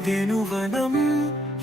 వనం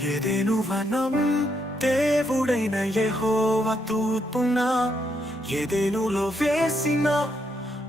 ఏదేను వనం దేవుడైన యెహోవ తూర్పున ఏదేనులో వేసిన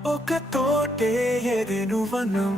ఒక తోటే ఏదేను వనం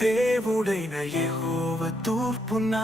దేవుడైన యెహోవ తూర్పున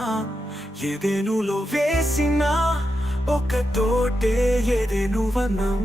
ఏదేనులో వేసిన ఒక తోటే ఏదేను వనం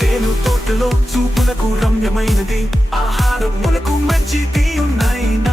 తేను తోటలో చూపునకు రమ్యమైనది. ఆహారమునకు మంచిది ఉన్నాయినా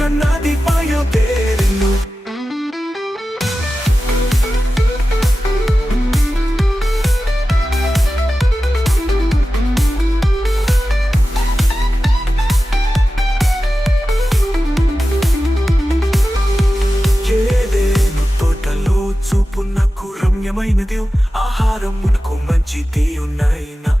చూపునకు రమ్యమైనది. ఆహారమునకు మంచిది ఉన్నాయినా.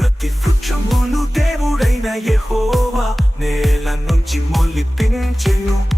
ప్రతి వృక్షమును దేవుడైన యెహోవా నేల నుంచి మొలిపించెను.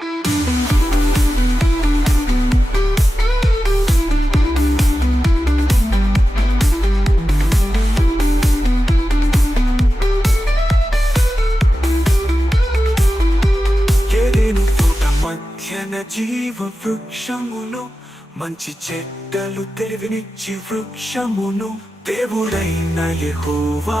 మధ్యన జీవ వృక్షమును మంచి చెట్టలు తెలివినిచ్చి వృక్షమును దేవుడైన యెహోవా.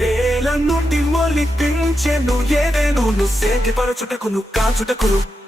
నేల నుండి మొలిపించెను ఏదేను సేటిపరచుటకును కాచుటకును.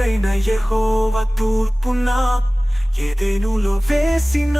దేవుడైన యెహోవ తూర్పున ఏదేనులో వేసిన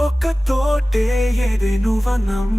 ఒక తోటే ఏదేను వనం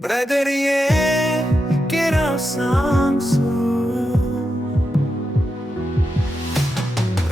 బ్రదర్ ఏ కెరా సాంగ్స్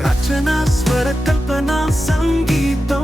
రచన స్వర కల్పన సంగీతం